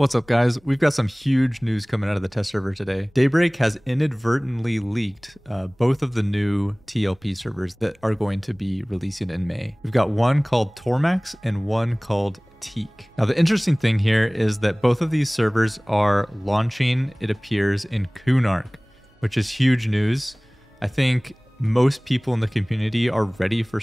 What's up guys? We've got some huge news coming out of the test server today. Daybreak has inadvertently leaked uh, both of the new TLP servers that are going to be releasing in May. We've got one called Tormax and one called Teek. Now the interesting thing here is that both of these servers are launching, it appears, in Kunark, which is huge news. I think most people in the community are ready for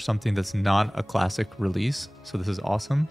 something that's not a classic release, so this is awesome.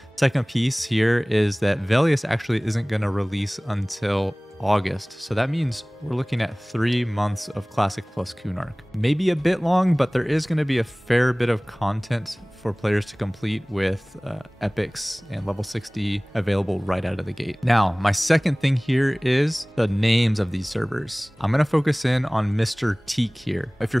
Second piece here is that Velious actually isn't going to release until August. So that means we're looking at three months of Classic plus Kunark. Maybe a bit long, but there is going to be a fair bit of content for players to complete with uh, epics and level 60 available right out of the gate. Now, my second thing here is the names of these servers. I'm going to focus in on Mr. Teek here. If you're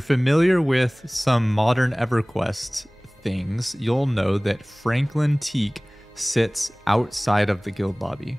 familiar with some modern EverQuest things, you'll know that Franklin Teek sits outside of the guild lobby.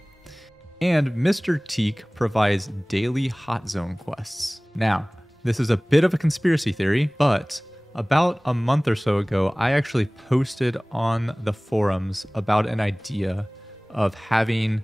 And Mr. Teek provides daily hot zone quests. Now, this is a bit of a conspiracy theory, but about a month or so ago, I actually posted on the forums about an idea of having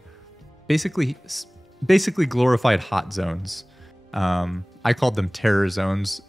basically basically glorified hot zones. Um, I called them terror zones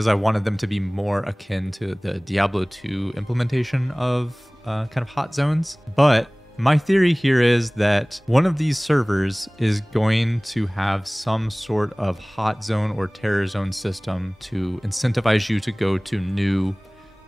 because I wanted them to be more akin to the Diablo 2 implementation of uh, kind of hot zones. But my theory here is that one of these servers is going to have some sort of hot zone or terror zone system to incentivize you to go to new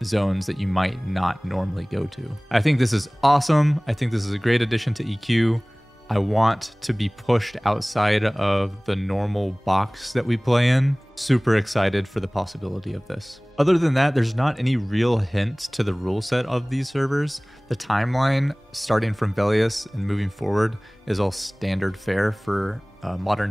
zones that you might not normally go to. I think this is awesome. I think this is a great addition to EQ. I want to be pushed outside of the normal box that we play in. Super excited for the possibility of this. Other than that, there's not any real hint to the rule set of these servers. The timeline, starting from Velious and moving forward, is all standard fare for uh, modern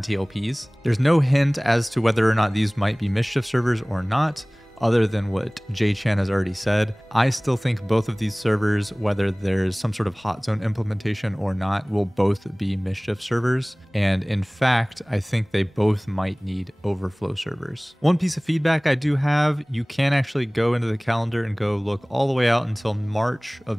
TLPs. There's no hint as to whether or not these might be mischief servers or not other than what Jay Chan has already said. I still think both of these servers, whether there's some sort of hot zone implementation or not, will both be mischief servers. And in fact, I think they both might need overflow servers. One piece of feedback I do have, you can actually go into the calendar and go look all the way out until March of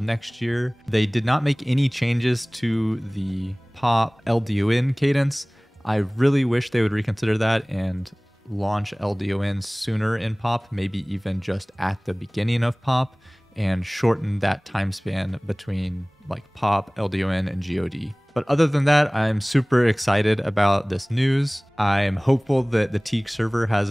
next year. They did not make any changes to the pop LDON cadence. I really wish they would reconsider that and launch LDON sooner in POP, maybe even just at the beginning of POP, and shorten that time span between like POP, LDON, and GOD. But other than that, I'm super excited about this news. I'm hopeful that the Teek server has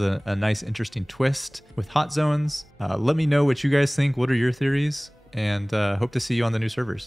a, a nice, interesting twist with hot zones. Uh, let me know what you guys think. What are your theories? And uh, hope to see you on the new servers.